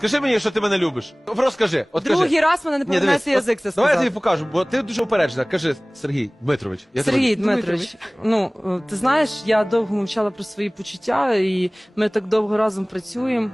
Скажи мені, що ти мене любиш. Просто скажи. От кажи. Другий раз мене не Ні, язик це Давай я сказав. тобі покажу, бо ти дуже упереджена. Кажи, Сергій Дмитрович. Я тебе Сергій люблю. Дмитрович, ну е, ти знаєш, я довго мовчала про свої почуття, і ми так довго разом працюємо.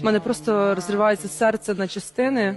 У мене просто розривається серце на частини.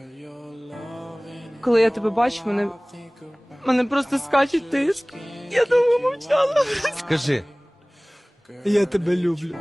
Коли я тебе бачу, мене, мене просто скаче тиск. Я довго мовчала. Скажи, Я тебе люблю.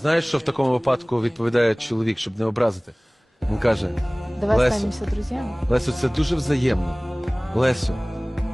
знаєш, що в такому випадку відповідає чоловік, щоб не образити? Він каже: Давай Лесю. останемся друзьями. Лесю, це дуже взаємно. Лесю,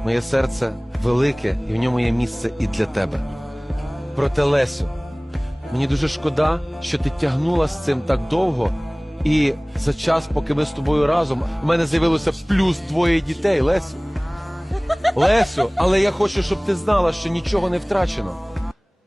моє серце велике, і в ньому є місце і для тебе. Проте, Лесю, мені дуже шкода, що ти тягнула з цим так довго, і за час, поки ми з тобою разом, у мене з'явилося плюс двоє дітей, Лесю. Лесю, але я хочу, щоб ти знала, що нічого не втрачено.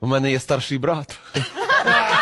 У мене є старший брат.